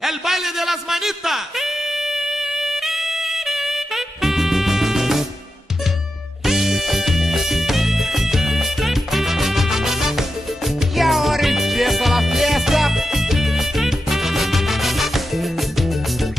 El baile de las manitas. Y ahora empieza la fiesta.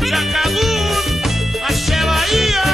Chacabún, Axé Bahía.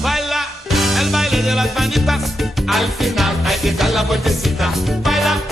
Baila el baile de las manitas. Al final hay que dar la vueltecita. Baila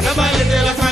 el baile de las manitas.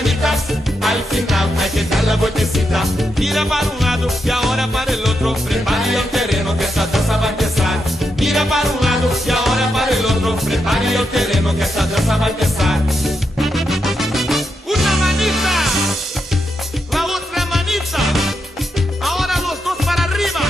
Hay que dar la vueltecita. Mira para un lado y ahora para el otro. Prepare el terreno que esta danza va a empezar. Mira para un lado y ahora para el otro. Prepare el terreno que esta danza va a empezar. Una manita. La otra manita. Ahora los dos para arriba.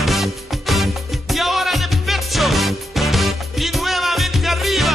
Y ahora de pecho. Y nuevamente arriba.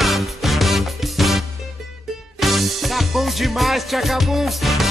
Tá bom demais, Tchacabum. Axé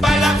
Baila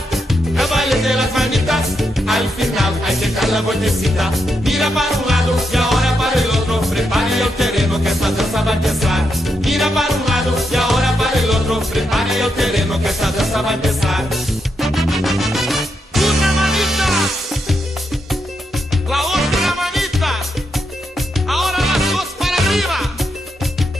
el baile de las manitas. Al final hay que dar la vueltecita. Mira para un lado y ahora para el otro. Prepare el terreno que esta danza va a empezar. Mira para un lado y ahora para el otro. Prepare el terreno que esta danza va a empezar.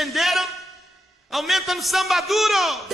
Entenderam, aumenta no samba duro.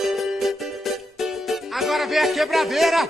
Agora vem a quebradeira.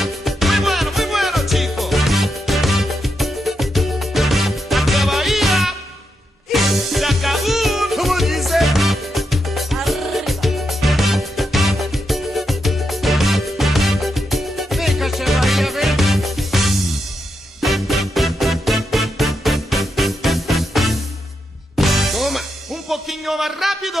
Un poquinho más rápido.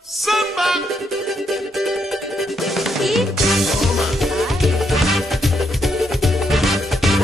Samba.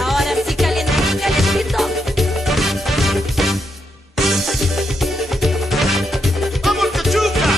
Ahora sí caliente, calientito. Vamos, cachuca.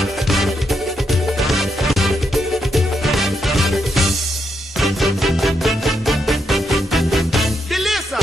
Beleza.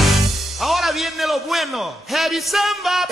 Ahora viene lo bueno. Heavy samba.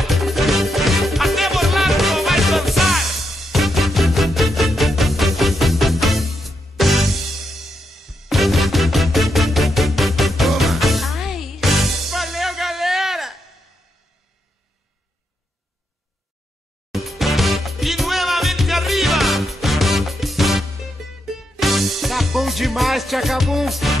Arriba! Tá bom demais, Tchacabum.